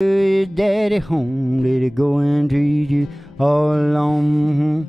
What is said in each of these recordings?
Is daddy home? Did he go and treat you all alone?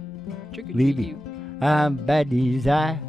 Leave you. I his eye.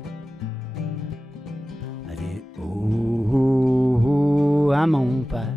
I did. Oh, I'm on fire.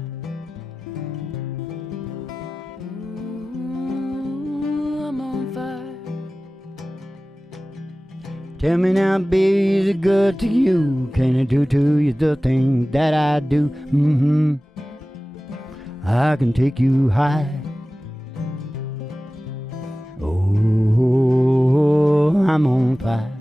Ooh, I'm on fire. Tell me now, baby, is it good to you? Can I do to you the things that I do? Mm-hmm. I can take you high. Oh, I'm on fire.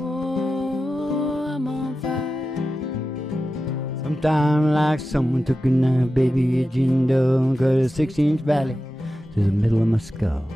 Ooh, I'm on fire. Sometime like someone took a knife, baby, agenda, and cut a six-inch valley to the middle of my skull.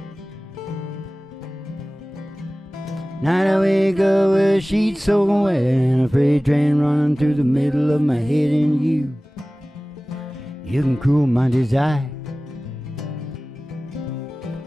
Night I wake up with a sheet so wet and a freight train running through the middle of my head and you. You can cool my desire.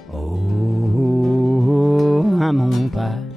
Oh, I'm on fire.